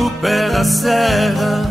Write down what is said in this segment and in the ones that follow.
no pé da serra,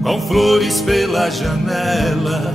com flores pela janela,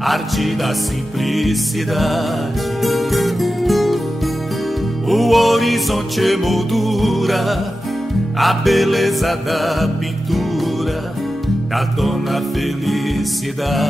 arte da simplicidade. O horizonte emoldura a beleza da pintura da dona felicidade.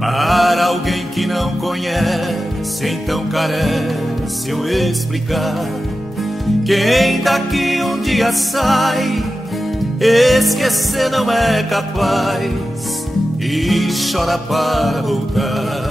Para alguém que não conhece, então carece eu explicar. Quem daqui um dia sai, esquecer não é capaz e chora para voltar.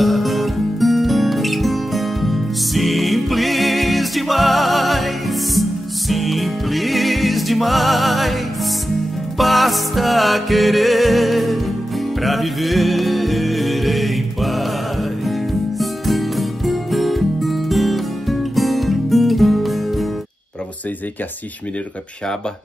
Simples demais, simples demais, basta querer pra viver vocês aí que assistem Mineiro Capixaba,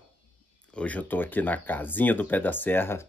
hoje eu tô aqui na casinha do Pé da Serra.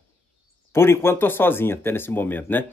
Por enquanto tô sozinho até nesse momento, né?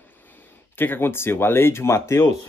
O que que aconteceu? A Leide e o Matheus,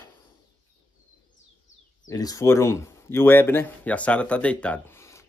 eles foram, e o Web, né? E a Sara tá deitada.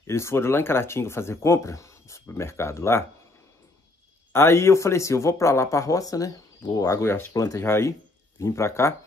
Eles foram lá em Caratinga fazer compra, no supermercado lá. Aí eu falei assim, eu vou pra lá pra roça, né? Vou aguar as plantas já aí, vim pra cá.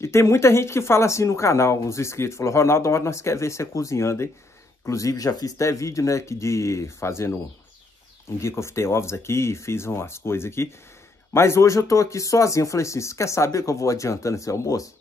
E tem muita gente que fala assim no canal, uns inscritos, falou, Ronaldo, nós quer ver você cozinhando, hein? Inclusive já fiz até vídeo, né, de fazendo um que eu fritei ovos aqui, fiz umas coisas aqui. Mas hoje eu tô aqui sozinho, eu falei assim, você quer saber que eu vou adiantando esse almoço?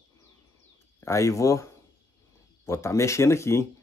Aí vou, vou tá mexendo aqui, hein?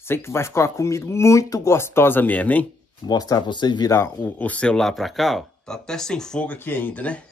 Sei que vai ficar uma comida muito gostosa mesmo, hein? Vou mostrar pra vocês virar o, o celular pra cá, ó. Tá até sem fogo aqui ainda, né?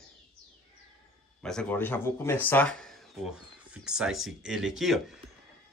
Mas agora eu já vou começar, vou fixar esse, ele aqui, ó.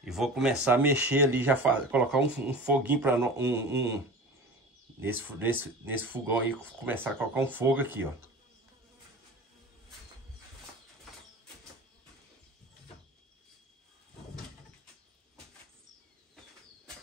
E vou começar a mexer ali, já faz, colocar um, um foguinho para um, um, nesse, nesse, nesse fogão aí, começar a colocar um fogo aqui, ó.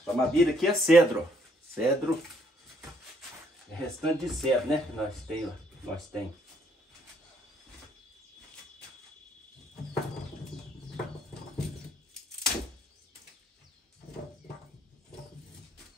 A madeira aqui é cedro, ó. Cedro, é restante de cedro, né? Que nós tem, ó. Nós tem.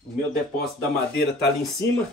O meu depósito da madeira tá ali em cima.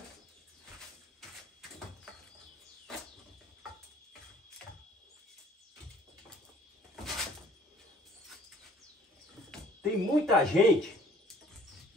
Tem muita gente,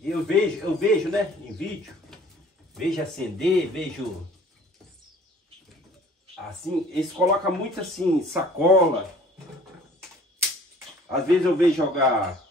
eu vejo, eu vejo, né, em vídeo, vejo acender, vejo assim, eles colocam muito assim, sacola. Às vezes eu vejo jogar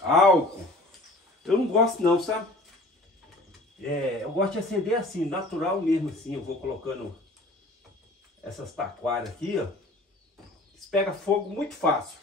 álcool. Eu não gosto não, sabe? É, eu gosto de acender assim, natural mesmo assim. Eu vou colocando essas taquaras aqui, ó. Isso pega fogo muito fácil.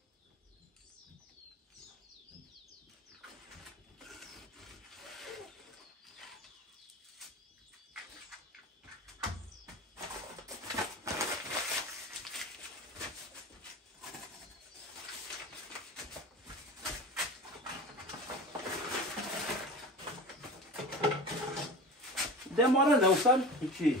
Demora não, sabe? A gente,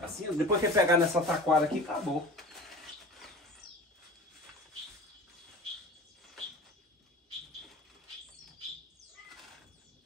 assim, depois que pegar nessa taquara aqui, acabou.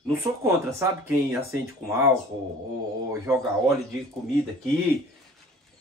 Não sou contra, sabe? Quem acende com álcool, ou, ou joga óleo de comida aqui,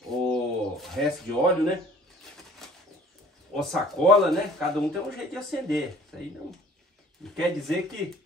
ou resto de óleo, né? Ou sacola, né? Cada um tem um jeito de acender. Isso aí não, não quer dizer que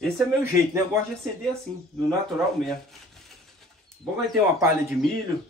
esse é meu jeito, né? Eu gosto de acender assim, no natural mesmo. Bom, vai ter uma palha de milho.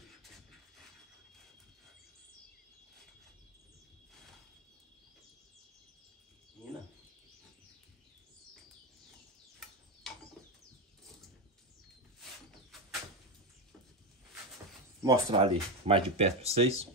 Vou mostrar ali mais de perto para vocês.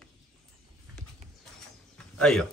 Aí, ó.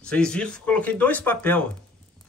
Vocês viram? Coloquei dois papel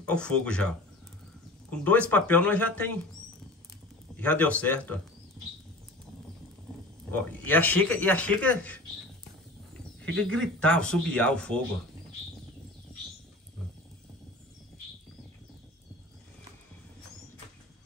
ao fogo já. Com dois papel nós já tem. Já deu certo, ó. Ó, e a chega, e a chega, chega a gritar, subiar o fogo, ó.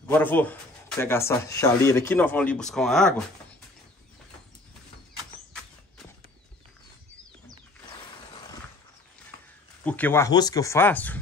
Agora eu vou pegar essa chaleira aqui, nós vamos ali buscar uma água. Porque o arroz que eu faço,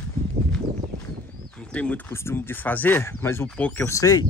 tem muito costume de fazer, mas o pouco que eu sei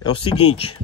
é o seguinte.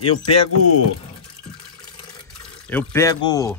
Eu pego... Eu pego...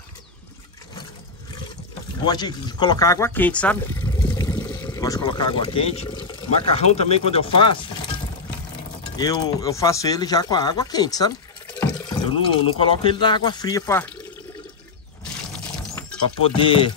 Gosto de colocar água quente, sabe? Gosto de colocar água quente. Macarrão também, quando eu faço, eu, eu faço ele já com a água quente, sabe? Eu não, não coloco ele na água fria para para poder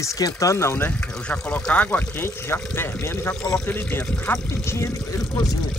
esquentando não, né? Eu já coloco água quente, já fervendo, já coloco ele dentro. Rapidinho ele, ele cozinha.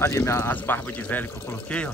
Ali as barbas de velho que eu coloquei, ó.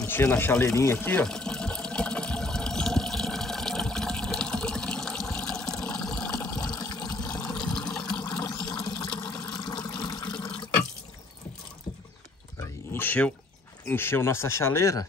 Enchendo a chaleirinha aqui, ó. encheu, encheu nossa chaleira.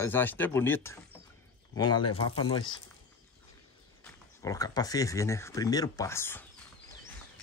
Paisagem até bonita. Vamos lá levar para nós. Colocar para ferver, né? Primeiro passo.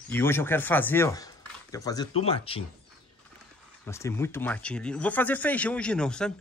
E hoje eu quero fazer, ó. Quero fazer tomatinho. Nós tem muito tomatinho ali. Não vou fazer feijão hoje não, sabe?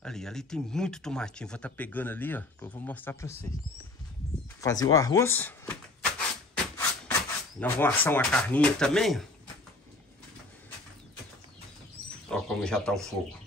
Ali, ali tem muito tomatinho. Vou estar tá pegando ali, ó. Eu vou mostrar para vocês. Fazer o arroz. Nós vamos assar uma carninha também, ó. Ó como já tá o fogo.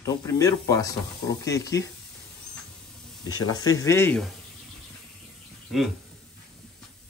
Então, primeiro passo, ó, coloquei aqui, deixa ela ferver, ó. Hum,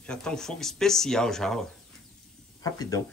já tá um fogo especial já, ó. Rapidão.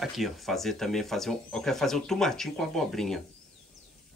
Aqui, ó, fazer também, fazer um, eu quero fazer um tomatinho com abobrinha.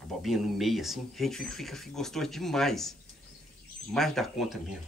Abobrinha no meio, assim. Gente, fica, fica, fica gostoso demais. Mais da conta mesmo.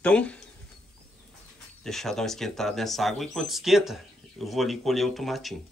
Então, deixar dar uma esquentada nessa água. Enquanto esquenta, eu vou ali colher o tomatinho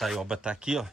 taioba tá aqui, ó.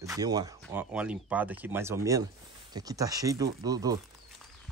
Eu dei uma, uma, uma, limpada aqui mais ou menos. Que aqui tá cheio do, do, do,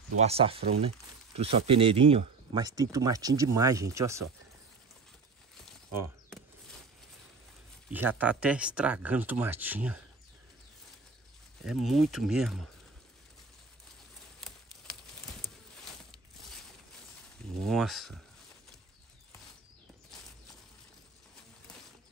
do açafrão, né? Trouxe uma peneirinha, ó. Mas tem tomatinho demais, gente, olha só. Ó. E já tá até estragando tomatinho. É muito mesmo. Nossa.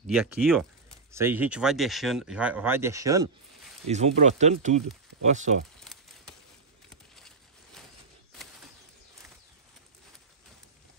E aqui, ó, isso aí a gente vai deixando, vai, vai deixando, eles vão brotando tudo. Olha só.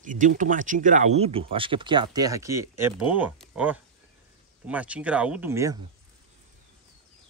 E deu um tomatinho graúdo. Acho que é porque a terra aqui é boa. Ó. Tomatinho graúdo mesmo.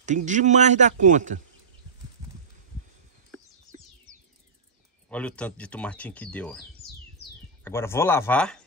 Tem demais da conta. Olha o tanto de tomatinho que deu. Agora vou lavar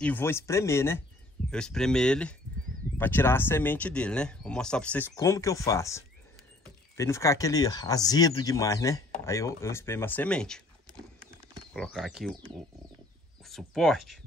e vou espremer, né? Eu espremo ele para tirar a semente dele, né? Vou mostrar para vocês como que eu faço. Para não ficar aquele azedo demais, né? Aí eu, eu espremo a semente. Vou colocar aqui o, o, o suporte.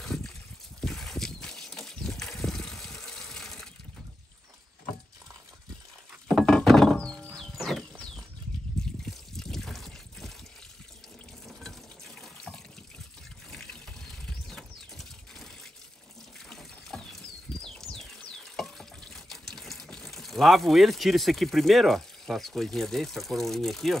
Lavo ele, tiro isso aqui primeiro, ó. Essas coisinhas dele, essa coroinha aqui, ó.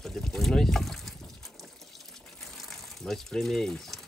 Pra depois nós... Nós espremer isso.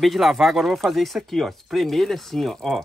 Acabei de lavar, agora eu vou fazer isso aqui, ó. Espremer ele assim, ó. ó.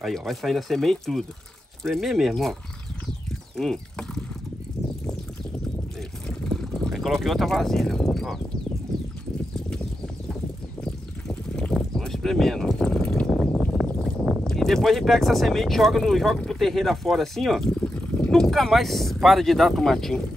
Aí, ó, vai saindo a semente tudo. Espremer mesmo, ó. Hum. Aí coloquei outra vasilha, ó. Vamos espremendo, ó. E depois a gente pega essa semente joga, no, joga pro terreiro afora assim, ó. Nunca mais para de dar tomatinho.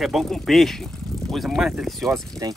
Isso é bom com peixe. Coisa mais deliciosa que tem.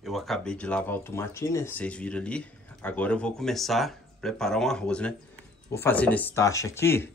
Eu acabei de lavar o tomatinho, né? Vocês viram ali. Agora eu vou começar a preparar um arroz, né? Vou fazer nesse tacho aqui.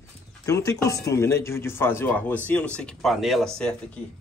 Eu não tenho costume, né? De, de fazer o arroz assim. Eu não sei que panela certa que,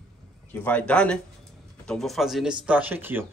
que vai dar, né? Então vou fazer nesse tacho aqui, ó.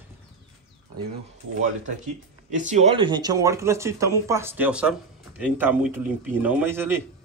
Aí o óleo tá aqui. Esse óleo, gente, é um óleo que nós fritamos um pastel, sabe? Ele não tá muito limpinho não, mas ele...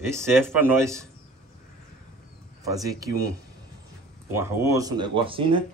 Ele serve para nós fazer aqui um, um arroz, um negocinho, né?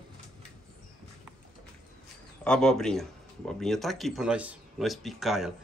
A abobrinha. A abobrinha tá aqui para nós, nós picar ela.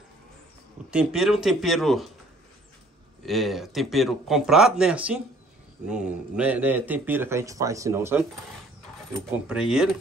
O tempero é um tempero, é, tempero comprado, né? Assim. Não, não, é, não é tempero que a gente faz assim não, sabe? Eu comprei ele.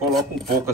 coloco um pouco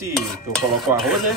assim, depois se eu coloco o arroz, né?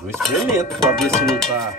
Eu experimento para ver se não tá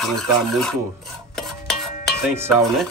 se não tá muito sem sal, né?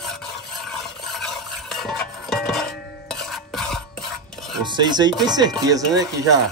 Vocês aí tem certeza, né? Que já,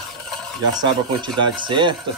já sabe a quantidade certa.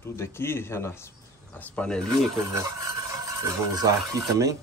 Tudo aqui, já nas as panelinhas que eu vou, eu vou usar aqui também.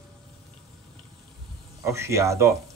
Olha o chiado, ó.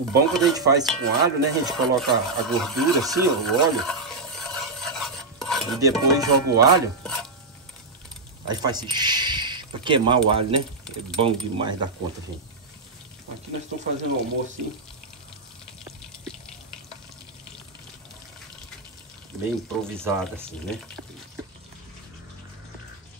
O bom quando a gente faz com alho, né? A gente coloca a gordura assim, ó, o óleo. E depois joga o alho. Aí faz assim, pra queimar o alho, né? É bom demais da conta, gente. Aqui nós estamos fazendo almoço assim. Bem improvisado assim, né?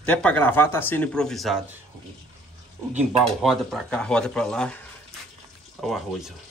Até para gravar tá sendo improvisado. O gimbal roda para cá, roda para lá. Olha o arroz, ó.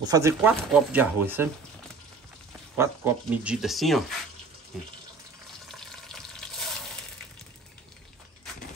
Vou fazer quatro copos de arroz, sabe? Quatro copos medida assim, ó.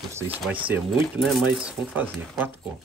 Não sei se vai ser muito, né? Mas vamos fazer quatro copos.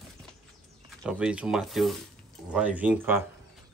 Talvez o Matheus vai vir com a,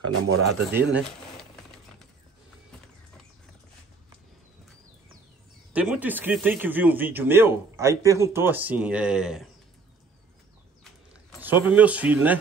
com a namorada dele, né? Tem muito inscrito aí que viu um vídeo meu, aí perguntou assim, é... Sobre meus filhos, né?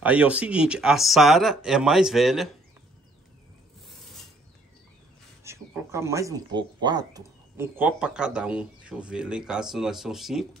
Aí é o seguinte, a Sara é mais velha. Acho que vou colocar mais um pouco, quatro. Um copo para cada um. Deixa eu ver, lá em casa nós somos cinco,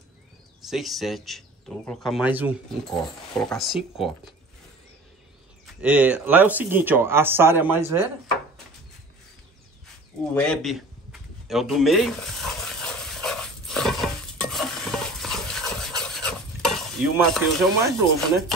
seis, sete. Então vou colocar mais um, um copo. Vou colocar cinco copos. É, lá é o seguinte, ó, a Sara é mais velha. O Web é o do meio. E o Matheus é o mais novo, né?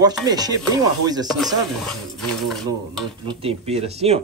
gosto de mexer bem o arroz assim, sabe? No, no, no, no tempero assim, ó.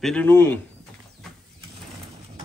Pra ele não...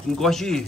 Não gosta de...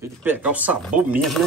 Ele pegar o sabor mesmo, né?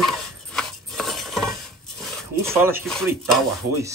Uns falam que fritar o arroz.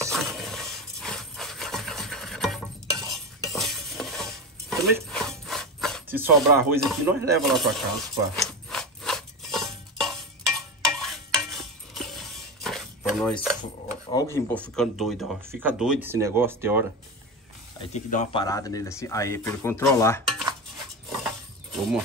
Também se sobrar arroz aqui, nós leva lá pra casa, pra, pra nós... Olha o ficando doido, ó. Fica doido esse negócio, tem hora. Aí tem que dar uma parada nele assim. Aí, pra ele controlar. Vamos...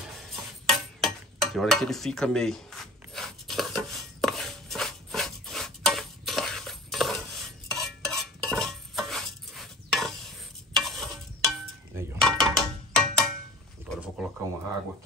Tem hora que ele fica meio...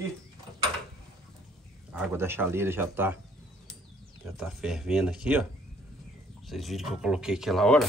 aqui. A água da chaleira já tá, já tá fervendo aqui, ó. Vocês viram que eu coloquei aquela hora?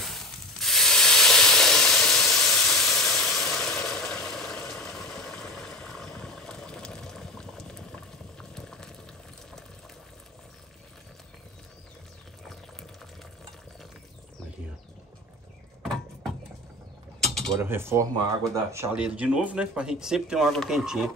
Agora eu reformo a água da chaleira de novo, né? Pra gente sempre ter uma água quentinha.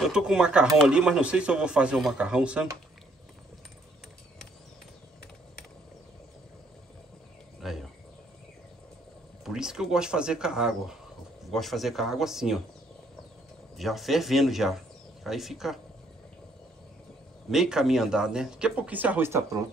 Eu tô com um macarrão ali, mas não sei se eu vou fazer o um macarrão, sabe? Aí, ó. Por isso que eu gosto de fazer com a água. Eu gosto de fazer com a água assim, ó. Já fervendo já. Aí fica meio caminho andado, né? Daqui a pouquinho esse arroz tá pronto.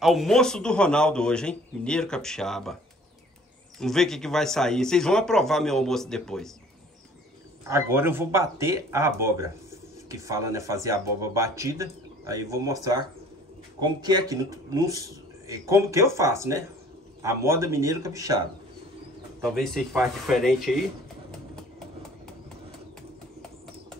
Almoço do Ronaldo hoje, hein? Mineiro Capixaba. Vamos ver o que, que vai sair. Vocês vão aprovar meu almoço depois. Agora eu vou bater a abóbora. Que fala, né? Fazer a abóbora batida. Aí eu vou mostrar como que é aqui. No, no, como que eu faço, né? A moda mineiro capixaba. Talvez vocês façam diferente aí.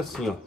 Assim, ó.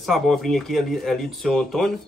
Essa abobrinha aqui ali, ali do seu Antônio,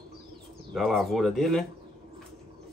da lavoura dele, né?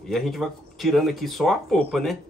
E a gente vai tirando aqui só a polpa, né?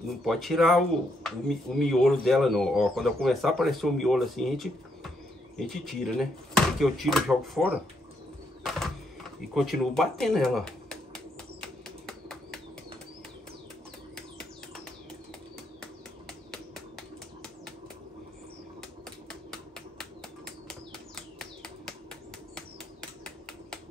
Não pode tirar o, o, o miolo dela não. Ó, quando eu começar a aparecer o miolo assim, a gente, a gente tira, né? Aqui eu tiro e jogo fora. E continuo batendo ela, ó.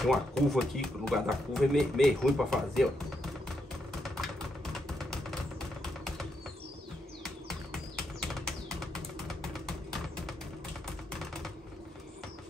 Tem uma curva aqui, no lugar da curva é meio, meio ruim para fazer, ó.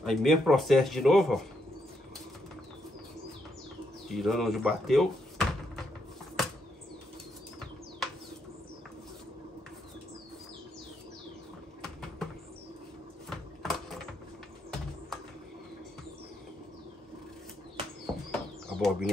Aí mesmo processo de novo, ó. Tirando onde bateu.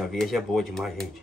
Verde é boa demais, gente.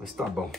Mas tá bom.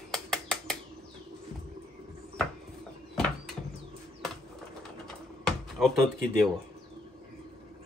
Olha o tanto que deu, ó.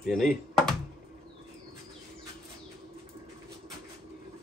Vendo aí?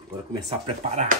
Agora começar a preparar.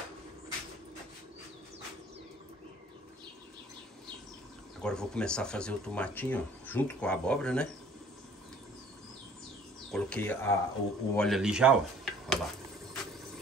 Agora vou começar a fazer o tomatinho junto com a abóbora, né? Coloquei a, o, o óleo ali já, ó. Olha lá.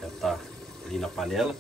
Já tá ali na panela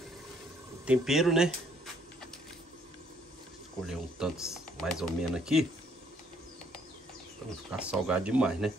tempero, né? Escolher um tanto mais ou menos aqui. Pra não ficar salgado demais, né?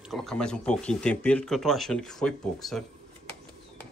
Vou colocar mais um pouquinho de tempero, porque eu tô achando que foi pouco, sabe?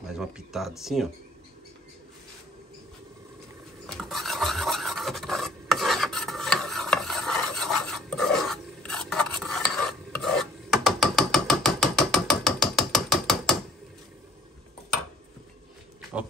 Mais uma pitada assim, ó.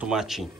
Tomatinho.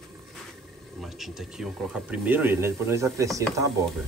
O tomatinho tá aqui, vamos colocar primeiro ele, né? Depois nós acrescentamos a abóbora.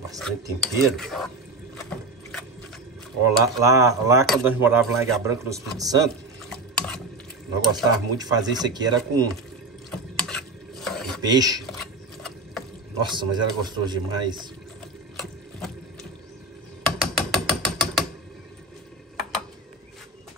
bastante tempero. Ó, lá, lá, lá quando nós morávamos lá em Gabranco, no Espírito Santo, nós gostávamos muito de fazer isso aqui, era com, peixe. Nossa, mas era gostoso demais.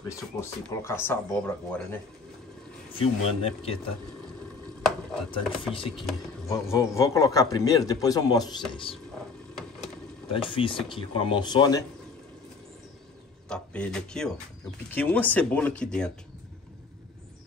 Ver se eu consigo colocar essa abóbora agora, né? Filmando, né? Porque tá, tá, tá difícil aqui. Vou, vou, vou colocar primeiro, depois eu mostro pra vocês. Tá difícil aqui com a mão só, né? Ele aqui, ó. Eu piquei uma cebola aqui dentro.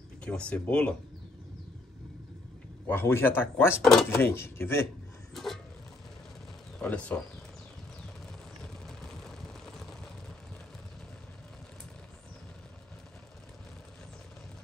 Piquei uma cebola. O arroz já tá quase pronto, gente. Quer ver? Olha só.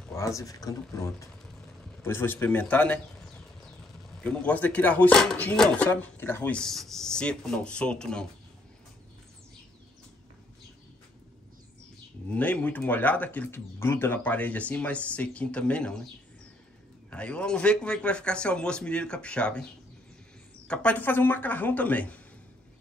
Quase ficando pronto. Depois vou experimentar, né? Eu não gosto daquele arroz soltinho, não, sabe? Aquele arroz seco, não, solto, não. Nem muito molhado, aquele que gruda na parede assim, mas sequinho também não, né? Aí vamos ver como é que vai ficar esse almoço mineiro capixaba, hein? Capaz de fazer um macarrão também.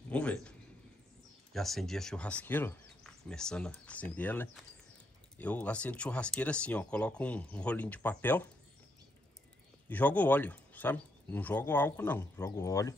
Vamos ver. Já acendi a churrasqueira, começando a acender ela, né? Eu acendo churrasqueira assim, ó. Coloco um, um rolinho de papel e jogo óleo, sabe? Não jogo álcool não, jogo óleo.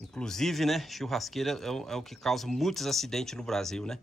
Inclusive, né, churrasqueira é o, é o, que causa muitos acidentes no Brasil, né?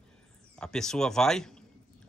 A pessoa vai,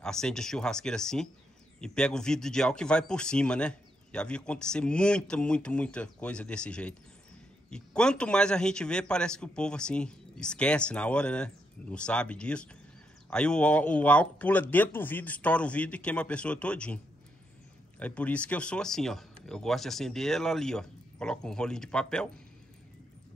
acende a churrasqueira assim e pega o vidro de álcool e vai por cima, né? Já vi acontecer muita, muita, muita coisa desse jeito. E quanto mais a gente vê, parece que o povo assim esquece na hora, né? Não sabe disso. Aí o, o álcool pula dentro do vidro, estoura o vidro e queima a pessoa todinho. Aí por isso que eu sou assim, ó. Eu gosto de acender ela ali, ó. Coloco um rolinho de papel.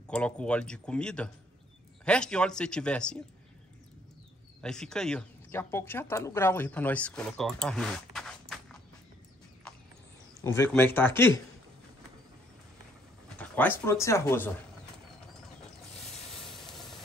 Coloco o óleo de comida. Resto de óleo se tiver assim. Aí fica aí, ó. Daqui a pouco já tá no grau aí pra nós colocar uma carninha. Vamos ver como é que tá aqui? Tá quase pronto esse arroz, ó.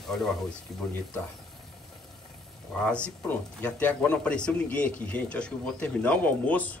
Olha o arroz, que bonito tá. Quase pronto. E até agora não apareceu ninguém aqui, gente. Acho que eu vou terminar o almoço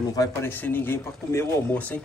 não vai aparecer ninguém para comer o almoço, hein?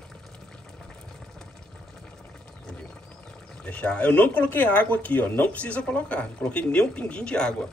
Deixar. Eu não coloquei água aqui, ó. Não precisa colocar. Não coloquei nem um pinguinho de água.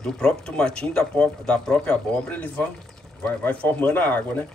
Do próprio tomatinho, da, da própria abóbora, eles vão... Vai, vai formando a água, né?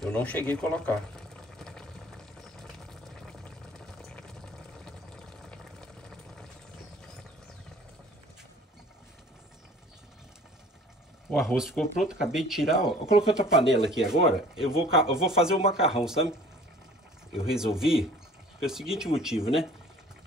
Eu não cheguei a colocar. O arroz ficou pronto, acabei de tirar, ó. Eu coloquei outra panela aqui agora. Eu vou, eu vou fazer o macarrão, sabe? Eu resolvi pelo seguinte motivo, né?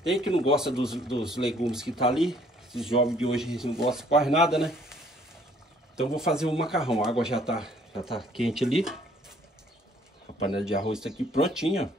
Tem que não gosta dos, dos legumes que tá ali. Esses jovens de hoje não gostam quase nada, né? Então vou fazer o macarrão. A água já tá, já tá quente ali. A panela de arroz tá aqui prontinha.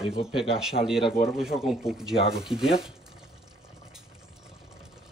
Aí vou pegar a chaleira agora, vou jogar um pouco de água aqui dentro.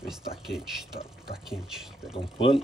Ver se tá quente. Tá, tá quente. Vou pegar um pano.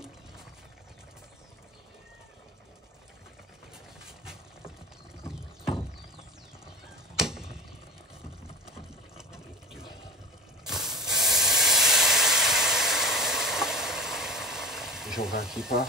Jogar aqui para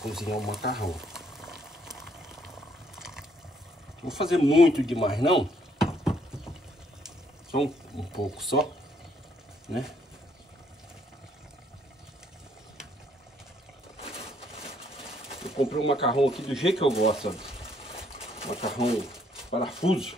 cozinhar o macarrão. Não vou fazer muito demais não. Só um, um pouco só né? Eu comprei um macarrão aqui do jeito que eu gosto, ó. macarrão parafuso.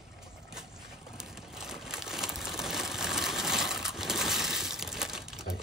Aí.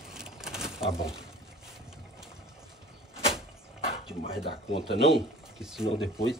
Tá bom. Demais não, porque senão depois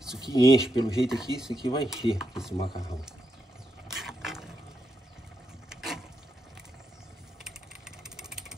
isso aqui enche, pelo jeito aqui, isso aqui vai encher esse macarrão.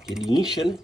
Ele incha, né?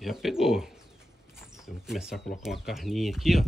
Já pegou. Então, começar a colocar uma carninha aqui, ó.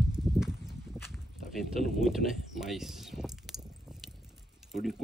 Tá ventando muito, né? Mas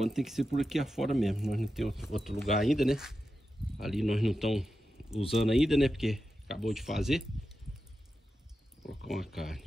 enquanto tem que ser por aqui afora mesmo. Nós não temos outro lugar ainda, né? Ali nós não estamos usando ainda, né? Porque acabou de fazer. Vou colocar uma carne.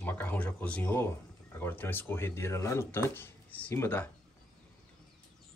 O macarrão já cozinhou. Agora tem uma escorredeira lá no tanque, em cima da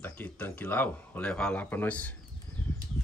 daquele tanque lá, ó. Vou levar lá para nós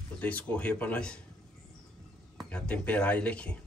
poder escorrer para nós já temperar ele aqui.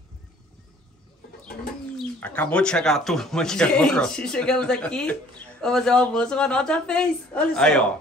Acabou de chegar a turma aqui Gente, agora. chegamos aqui. Vamos fazer o almoço, o Ronaldo já fez. Olha só. Aí, ó.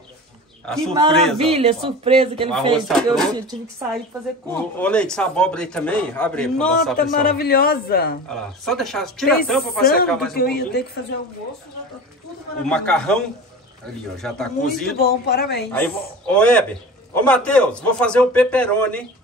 A que surpresa, maravilha, surpresa que ele fez. Tá eu tive que sair pra fazer compra. Ô, Leite, essa abóbora aí também? Abre aí pra mostrar Nota pessoal. maravilhosa. Olha lá. Só deixar, tira a tampa pra secar Pensando mais um que eu ia ter que fazer almoço, já tá tudo O maravilhoso. macarrão, ali ó, já tá Muito cozido. bom, parabéns. Aí, ô Heber, ô Matheus, vou fazer o pepperoni, hein?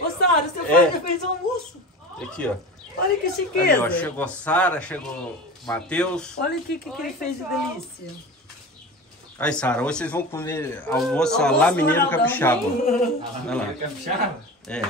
Ô, Sara, você É. fez o almoço. Aqui, ó. Olha que Ali, chiqueza. ó, chegou Sara, chegou Matheus. Olha o que, que, que ele fez de delícia. Aí, Sara, hoje vocês vão comer almoço Almoço lá mineiro capixaba. Olha lá. É.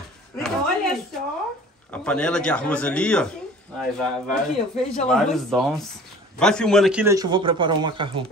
Olha só. A panela de arroz ali, ó. Vai, vai, vai. Aqui, eu feijão, Vários arroz. dons. Vai filmando aqui, Leite, eu vou preparar o macarrão.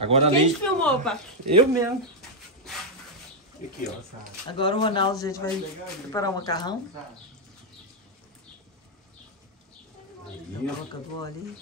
Agora Quem ali. te filmou, pai? Eu mesmo. Aqui, ó. Agora o Ronaldo, gente, vai preparar o macarrão. Aí, ó. Coloca do óleo.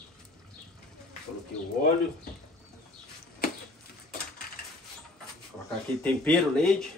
Coloquei o óleo. Colocar aqui tempero, leite.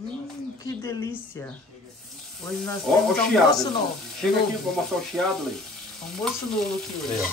Hum, que delícia. Hoje nós Ó, ó temos o almoço chiado. novo. Chega aqui pra mostrar o chiado, leite. Almoço novo aqui hoje. Aí, ó.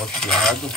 Ó o chiado.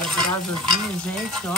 As brasazinhas, gente, ó.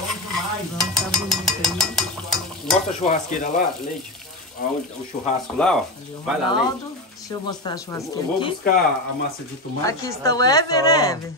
Bom demais. Vamos tá bonito aí. Mostra a churrasqueira lá, leite. O churrasco lá, ó. Ali Vai lá, leite. Deixa eu mostrar a Eu churrasqueira vou aqui. buscar a massa de tomate. Aqui está o Ever, né, Ever?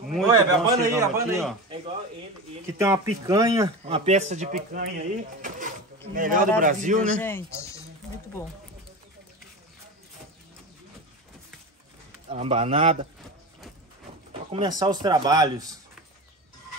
Muito Ué, bom abana aí, abana aqui, aí. ó. Aqui tem uma picanha, uma peça de picanha aí. Melhor do Brasil, né? gente. Muito bom. Uma banada. Pra começar os trabalhos.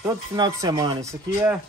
Todo final de semana. Isso aqui é.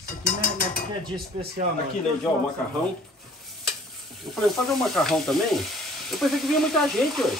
Isso aqui não é, não é dia especial, não. Aqui, leite, ó, o macarrão. Eu falei, fazer um macarrão também? Eu pensei que vinha muita gente hoje.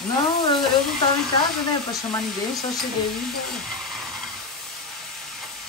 Não, eu, eu não estava em casa, né, pra chamar ninguém, só cheguei e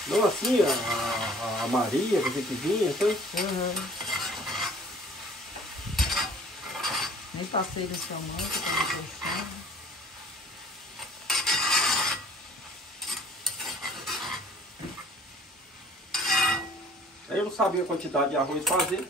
Não assim, a, a, Maria, pensei que vinha, então. Nem passei nesse almoço, que eu Aí eu não sabia a quantidade de arroz fazer.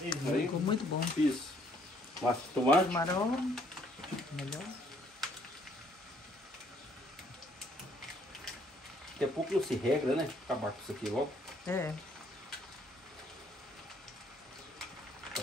Aí Ficou muito bom. fiz massa de tomate. Camarão, melhor. Daqui a pouco não se regra, né? Acabar com isso aqui logo. É.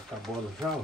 Tá a bola já, ó.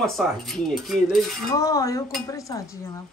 Uma sardinha aqui. Não, eu comprei sardinha lá.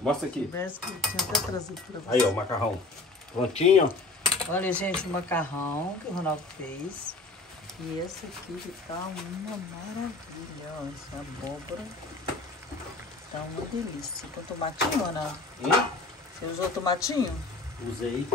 Mostra aqui. Aí, ó, o macarrão. Prontinho. Olha, gente, o macarrão que o Ronaldo fez. E esse aqui que tá uma maravilha. Ó, essa abóbora. Tá uma delícia. Com tomatinho, Ronaldo? Hum? Você usou tomatinho? Usei.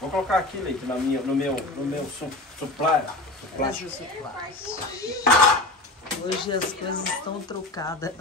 Vou colocar aqui, Leite, na minha, no meu, no meu su, supply. Esse suplás. Hoje as coisas estão trocadas.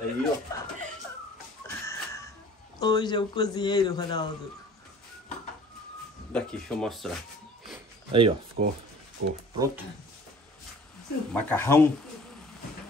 Aí, ó. Hoje é o cozinheiro, Ronaldo. Daqui, deixa eu mostrar. Aí, ó, ficou, ficou pronto. Macarrão.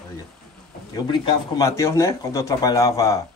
Olha. Eu brincava com o Matheus, né? Quando eu trabalhava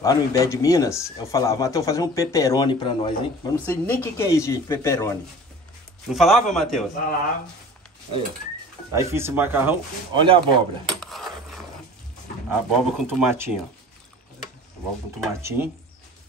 lá no Imbé de Minas, eu falava, Matheus, fazer um pepperoni pra nós, hein? Mas não sei nem o que, que é isso, gente, pepperoni. Não falava, Matheus? Falava. Aí. Aí fiz esse macarrão. Olha a abóbora. A abóbora com tomatinho. Abóbora com tomatinho.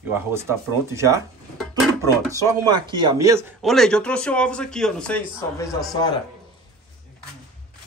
E o arroz tá pronto já. Tudo pronto. Só arrumar aqui a mesa. Ô, Leide, eu trouxe ovos aqui, ó. Não sei se talvez a Sara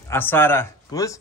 A Sara coisa.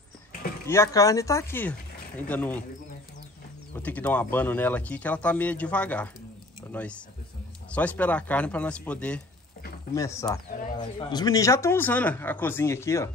E a carne tá aqui. Ainda não... Vou ter que dar um abano nela aqui, que ela tá meio devagar. Pra nós... Só esperar a carne para nós poder começar. Os meninos já estão usando a cozinha aqui, ó.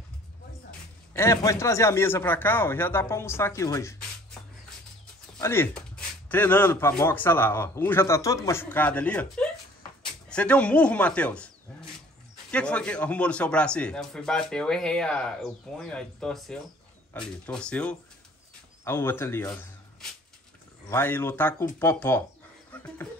É, pode trazer a mesa para cá, ó. Já dá para almoçar aqui hoje. Ali, treinando para boxe, olha lá, ó. Um já tá todo machucado ali, ó. Você deu um murro, Matheus? O que, que foi que arrumou no seu braço aí? Não, fui bater, eu errei a, o punho, aí torceu. Ali, torceu. A outra ali, ó. Vai lutar com o Popó.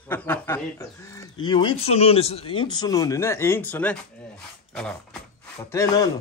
e o Whindersson Nunes, Whindersson Nunes, né? Whindersson, né? É. Olha lá, ó. Tá treinando.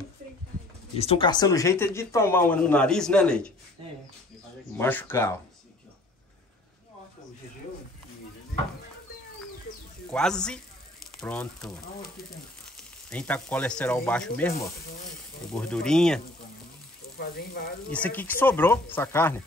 Eles estão caçando jeito de tomar uma no nariz, né, Leite? É. Machucar, ó. Quase pronto. Quem tá com colesterol baixo mesmo, ó. Tem gordurinha. Vou fazer em vários. Isso aqui que sobrou, essa carne.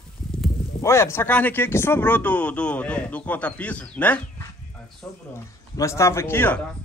Olha, essa carne aqui é que sobrou do, do, É. do, do conta-piso, né? Aqui sobrou. Nós tava aqui, boa, ó. tá?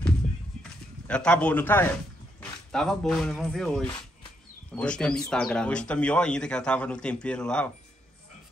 Ela tá boa, não tá? É? Tava boa, né? Vamos ver hoje. Não Hoje tempo tá, Instagram, hoje né? tá melhor ainda, que ela tava no tempero lá, ó.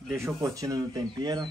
Deixou cortina no tempero.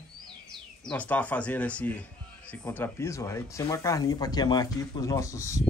Nós tava fazendo esse, esse contrapiso, ó. Aí precisa uma carninha pra queimar aqui pros nossos...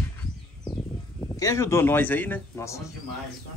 Quem ajudou nós aí, né? Nossa, demais, tá?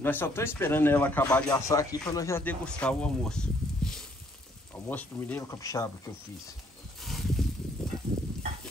nós só estamos esperando ela acabar de assar aqui pra nós já degustar o almoço. Almoço do Mineiro Capixaba que eu fiz.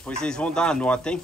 Depois eles vão dar a nota, hein?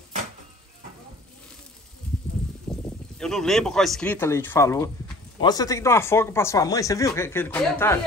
Eu não lembro qual escrita a Leite falou. Ó, você tem que dar uma folga pra sua mãe, você viu aquele comentário?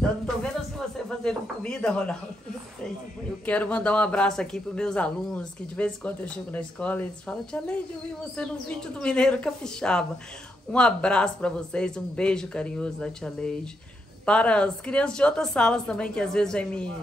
Eu não tô vendo se você fazendo comida, Ronaldo. Não sei. Eu quero mandar um abraço aqui para meus alunos, que de vez em quando eu chego na escola e eles falam, Tia Leide, eu vi você no vídeo do Mineiro Capixaba. Um abraço para vocês, um beijo carinhoso da Tia Leide. Para as crianças de outras salas também, que às vezes vem me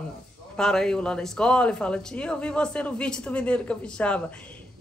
para eu lá na escola e fala, tia, eu vi você no vídeo do Mineiro Capixaba.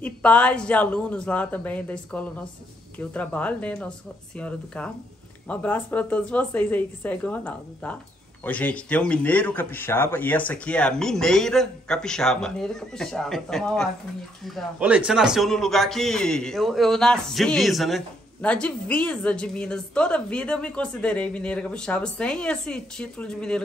E pais de alunos lá também da escola nossa, que eu trabalho, né? Nossa Senhora do Carmo. Um abraço para todos vocês aí que seguem o Ronaldo, tá? Ô, gente, tem o Mineiro Capixaba e essa aqui é a Mineira Capixaba. Mineiro Capixaba. Tomar uma aguinha aqui da... Ô, Leite, você nasceu num lugar que... Eu, eu nasci... Divisa, né? Na divisa de Minas. Toda vida eu me considerei mineira capixaba, sem esse título de mineira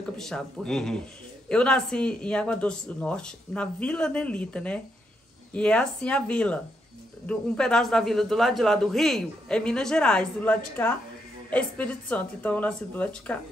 capixaba. Porque Uhum. Eu nasci em Água Doce do Norte, na Vila Nelita, né? E é assim a vila. Do- um pedaço da vila do lado de lá do Rio é Minas Gerais, do lado de cá é Espírito Santo. Então eu nasci do lado de cá.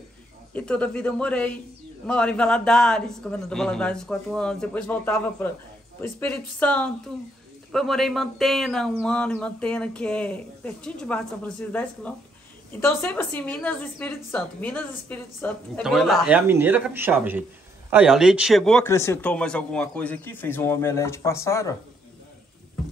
E toda a vida eu morei. Uma hora em Valadares, governador Valadares, quatro anos. Depois voltava para o Espírito Santo. Depois morei em Mantena, um ano em Mantena, que é pertinho de Barra de São Francisco, 10 quilômetros. Então sempre assim, Minas e Espírito Santo. Minas e Espírito Santo é Então meu ela lar. é a Mineira Capixaba, gente. Aí, a Leite chegou, acrescentou mais alguma coisa aqui, fez um omelete passar, ó.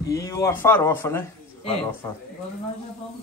E uma farofa, né? É. Farofa. Agora nós já vamos...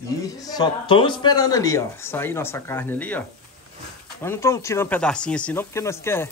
E só estão esperando ali, ó. Sair nossa carne ali, ó. Nós não estamos tirando pedacinho assim, não, porque nós quer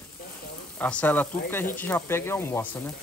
assar ela tudo que a gente já pega e almoça, né?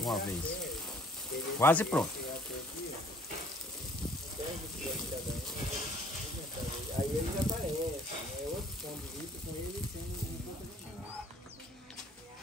Uma vez. Quase pronto.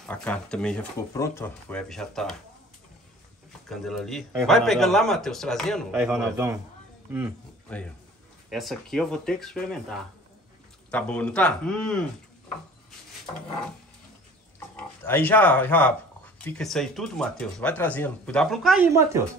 A carne também já ficou pronta, ó. O web já tá ficando ela ali. Aí, Vai Ronaldão. pegando lá, Matheus, trazendo. Aí, Ronaldão. Hum, Aí, ó. essa aqui eu vou ter que experimentar. Tá bom, não tá? Hum, Aí já, já fica isso aí tudo, Matheus. Vai trazendo. Cuidado pra não cair, Matheus.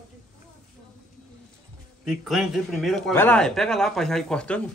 picanha de primeira Vai qualidade. lá, é, pega lá pra já ir cortando.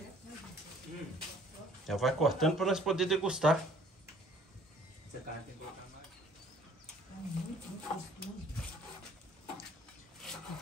Já vai cortando pra nós poder degustar.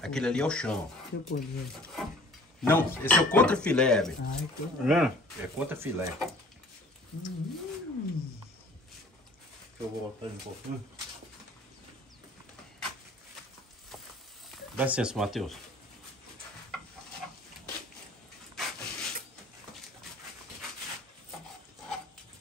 Aquele ali é o chão. Não, esse é o contra filé, velho. Né? É contra filé. Deixa eu voltar um pouquinho. Dá licença, Matheus.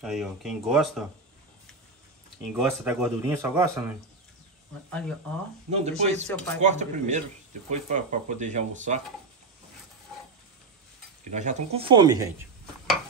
Aí, ó, quem gosta, quem gosta da gordurinha, só gosta, né? Olha, ó. Não, depois esse seu pai corta primeiro, depois pra, pra poder já almoçar. Que nós já estamos com fome, gente.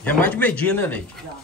Já é mais de meio-dia, né, Leite? Já.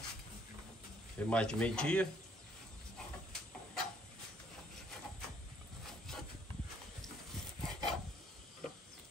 É mais de meio-dia.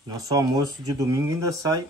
Nosso almoço de domingo ainda sai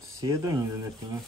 cedo ainda, né? Tem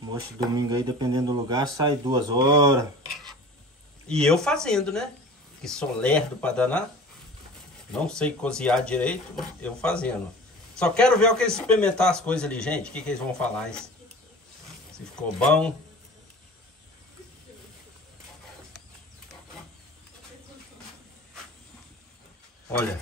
almoço de domingo aí, dependendo do lugar, sai duas horas. E eu fazendo, né? Que sou lerdo pra danar. Não sei cozinhar direito, eu fazendo. Só quero ver o que eles experimentar as coisas ali, gente. O que, que eles vão falar? isso? Se ficou bom. Olha,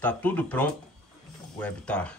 tá tudo pronto. O web tá.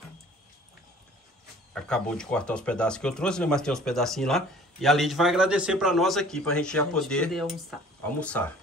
Acabou de cortar os pedaços que eu trouxe, né? Mas tem uns pedacinhos lá. E a Lid vai agradecer pra nós aqui, pra gente já poder poder almoçar. almoçar.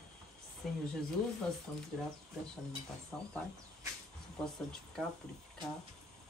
Senhor Jesus, nós estamos gratos por esta alimentação, Pai. Que possa santificar, purificar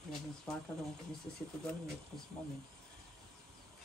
e abençoar cada um que necessita do alimento nesse momento.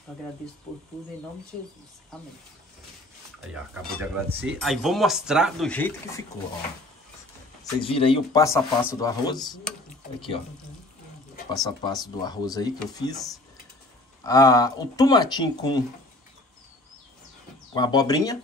Eu agradeço por tudo em nome de Jesus. Amém. Aí, ó, acabou de agradecer. Aí vou mostrar do jeito que ficou, ó. Vocês viram aí o passo a passo do arroz. Aqui, ó. O passo a passo do arroz aí que eu fiz. Ah, o tomatinho com, com abobrinha.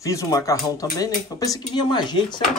Fiz o macarrão também, né? Eu pensei que vinha mais gente, sabe?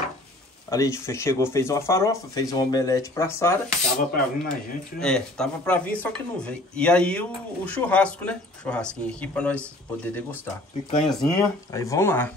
Ali chegou, fez uma farofa, fez um omelete pra Sara. Tava pra vir mais gente, né? É, tava pra vir, só que não veio. E aí o, o churrasco, né? Churrasquinho aqui pra nós poder degustar. Picanhazinha. Aí vamos lá.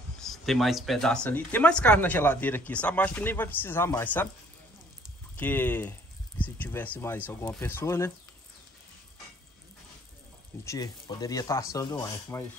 Tem mais pedaço ali. Tem mais carne na geladeira aqui, sabe? Acho que nem vai precisar mais, sabe? Porque se tivesse mais alguma pessoa, né? A gente poderia estar assando mais, mas...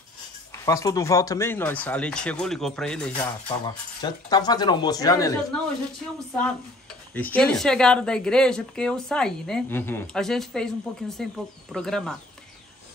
Pastor Duval também, nós, a Leite chegou, ligou pra ele, ele já tava... Já tava fazendo almoço já, né, Leite? não, eu já tinha almoçado. Eles Porque eles chegaram da igreja, porque eu saí, né? Uhum. A gente fez um pouquinho sem programar.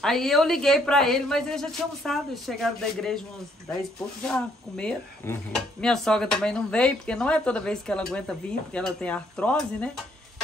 Aí eu liguei pra ele, mas ele já tinha almoçado. Eles chegaram da igreja uns 10 e pouco, já comeram. Uhum. Minha sogra também não veio, porque não é toda vez que ela aguenta vir, porque ela tem artrose, né?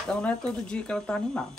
Então não é todo dia que ela tá animada.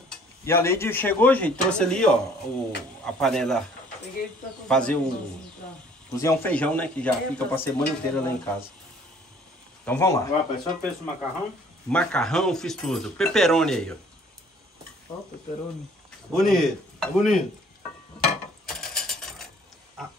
E a Leide chegou, gente, trouxe ali, ó, o, a panela, Fazer o- um cozinhar um feijão, né, que já fica pra semana inteira lá em casa. Então vamos lá. Rapaz, só fez o macarrão? Macarrão, fiz tudo. Peperoni aí, ó. Ó, pepperoni. Bonito, tá bonito. Ah,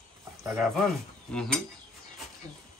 tá gravando? Uhum.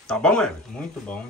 Tá bom, Evelyn? Muito bom.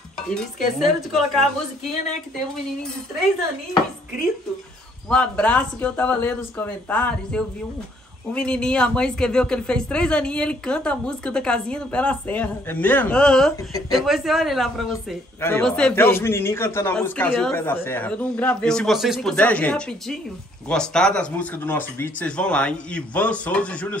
E me esqueceram de colocar a musiquinha, né? Que tem um menininho de três aninhos inscrito. Um abraço que eu tava lendo os comentários. Eu vi um, um menininho, a mãe escreveu que ele fez três aninhos e ele canta a música da casinha do Pé na Serra. É mesmo? Aham. Depois você olha lá pra você. Aí, pra ó, você até ver. os menininhos cantando a As música Azul Pé da Serra. Eu não gravei E se vocês que eu puder, só vi gente, rapidinho. gostar das músicas do nosso vídeo, vocês vão lá em Ivan Souza e Júlio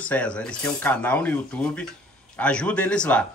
César. Eles têm um canal no YouTube. Ajuda eles lá.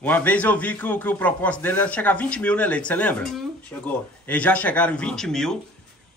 Uma vez eu vi que o, que o propósito deles era chegar a 20 mil, né, Leite? Você lembra? Chegou. Eles já chegaram em 20 mil.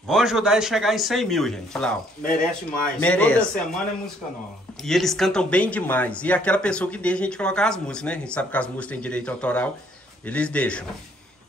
Vão ajudar eles a chegar em 100 mil, gente. Lá, ó. Merece mais. Merece. Toda semana é música nova. E eles cantam bem demais. E é aquela pessoa que deixa a gente colocar as músicas, né? A gente sabe que as músicas têm direito autoral. Eles deixam.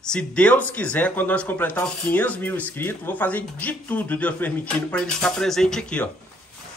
Se Deus quiser, quando nós completar os 500 mil inscritos, vou fazer de tudo, Deus permitindo, para ele estar presente aqui, ó.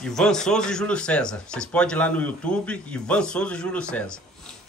Ivan Souza e Júlio César. Vocês podem ir lá no YouTube, Ivan Souza e Júlio César.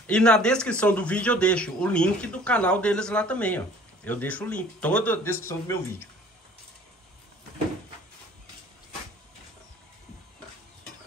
E na descrição do vídeo eu deixo o link do canal deles lá também, ó. Eu deixo o link, toda a descrição do meu vídeo.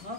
Não,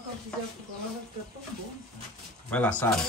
quando fizer o fogão, vai lá, Sara.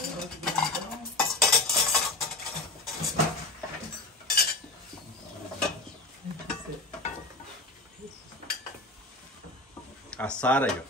A Sara aí, ó.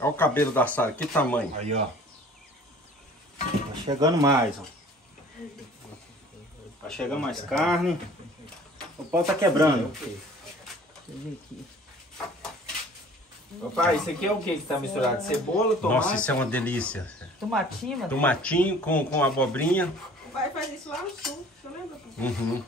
Olha o cabelo da Sara, que tamanho. Aí, ó. Tá chegando mais, ó. Tá chegando mais carne. O pau tá quebrando. Deixa eu ver aqui. Papai, isso aqui é o que que tá misturado? Cebola, tomate? Nossa, isso é uma delícia. Tomatinho, Tomatinho com, com abobrinha. O pai faz isso lá no sul, você lembra? Uhum.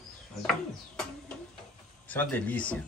Isso é uma delícia.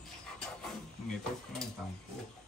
Ninguém pode experimentar um pouco.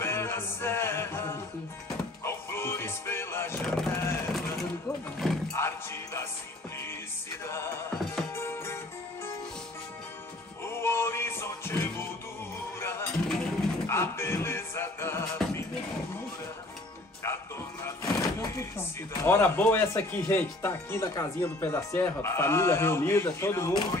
Aqui, gente. Tá aqui na casinha do Pé da Serra, família reunida, todo mundo.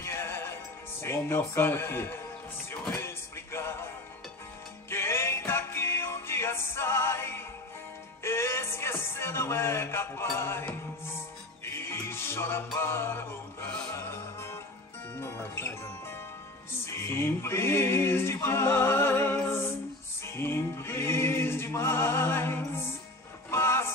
Uma emoção aqui.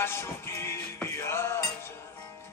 Riacho que viaja.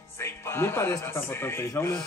Sem parar Nem parece que tá botando feijão, né?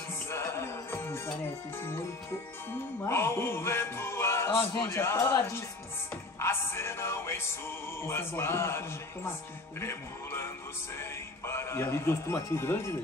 Não parece, esse molho ficou uma Ó, as gente, é provadíssimo. acenam em suas com margens, tremulando sem E parar. ali tem uns tomatinhos grandes, né?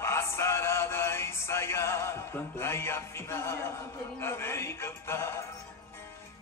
Passarada ensaiar, daí afinar, também cantar.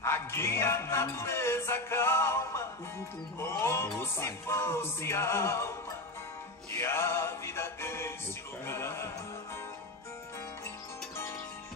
Aqui a natureza calma, como se fosse alma e a vida desse lugar.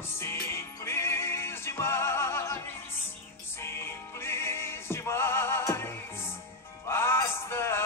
Simples demais, simples demais. Basta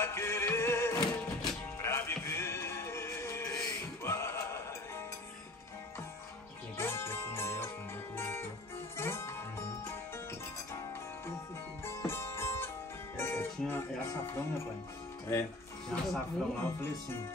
é açafrão, né, pai? É. Tinha açafrão lá, eu falei assim,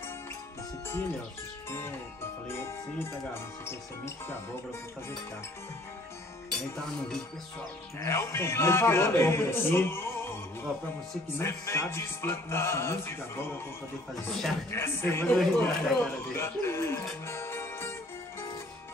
esse aqui, Nelson, isso aqui é... Eu falei, você ia pegar, isso aqui é semente de abóbora pra fazer chá. Aí tava no vídeo, pessoal. É o Ele falou aqui. absoluto. Ó, pra você que não sabe, aqui é uma semente de abóbora pra poder fazer chá. É Você vai rir da cara dele.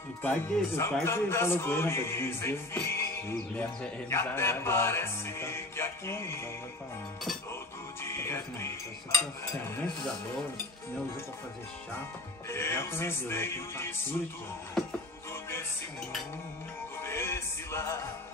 O pai que, o pai que falou com ele, ele E dá até nada. parece que aqui Então vai falando. É semente de abóbora, né, usa pra fazer chá. Graças a Deus, aqui tá disso tudo aqui, ó. tudo, desse mundo, desse lar.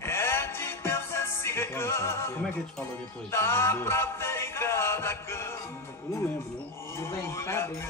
É de Deus esse recanto, Como é que ele te falou depois? dá pra ver em cada canto. Eu não lembro, não. Tudo bem, tá bem.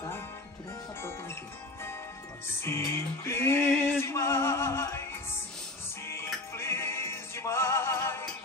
Tá? Tirando essa foto aqui. Simples demais, simples demais.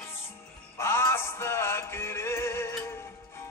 Basta querer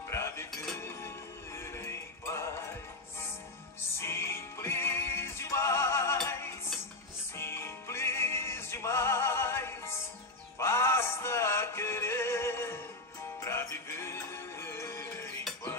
pra viver em paz. Simples demais, simples demais. Basta querer pra viver em paz.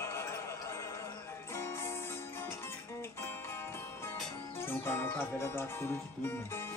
Tem um canal Caveira da cura de tudo, né?